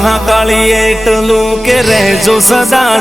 મહાકાળી એટલું કે રહેજો સદા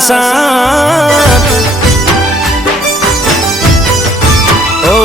ઓ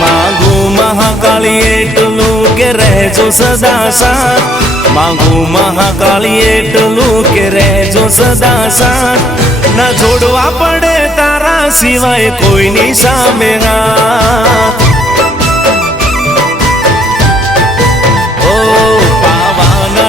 માગુ મહાકાળી એટલું કે રહેજો સદા સાથ માગુ મહાકાળી એટલું કે રહેજો સદા સાથ ના જોડવા પડે તારા સિવાય કોઈની સામે હાથ.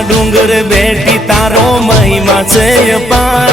ડુંગર બેઠી તારો મહિમા છે અપાર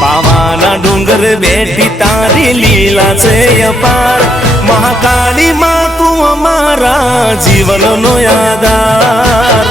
પાવાના ડુંગર બેઠી તારી લીલા છે અપાર મહાકાળી માં તું અમારા જીવનનો આધાર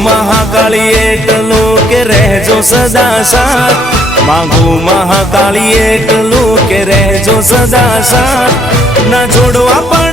મહાકાળી એટલો કે રહેજો સદા સાથ માગુ મહાકાળી એટલો કે રહેજો સદા સાથ ના જોડવા સિવાય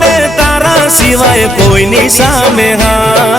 કોઈની સામે હા.